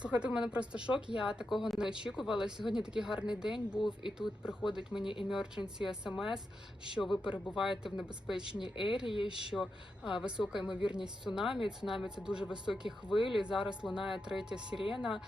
Слухайте, в мене просто шок. Я такого не очікувала. Сьогодні такий гарний день був, і тут приходить мені emergency SMS, що ви перебуваєте в небезпечній ерії, що а, висока ймовірність цунамі. Цунамі це дуже високі хвилі. Зараз лунає третя сирена.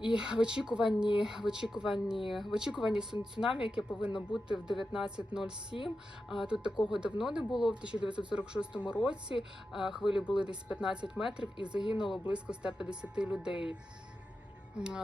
І в очікуванні, в очікуванні, в очікуванні цунамі, яке повинно бути в 19.07. А, Тут такого давно не було. В 1946 році хвилі були десь 15 метрів і загинуло близько 150 людей.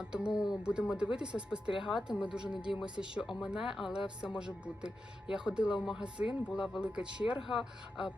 Тому будемо дивитися, спостерігати. Ми дуже надіємося, що омине, але все може бути. Я ходила в магазин, була велика черга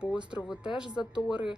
по острову теж затори.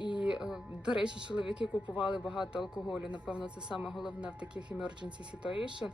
І, е, до речі, чоловіки купували багато алкоголю. Напевно, це саме головне в таких emergency situation.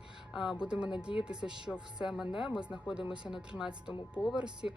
Будемо надіятися, що все мене. Ми знаходимося на 13-му поверсі.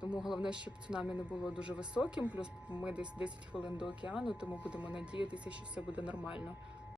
Тому головне, щоб цунамі не було дуже високим. Плюс ми десь 10 хвилин до океану, тому будемо надіятися, що все буде нормально.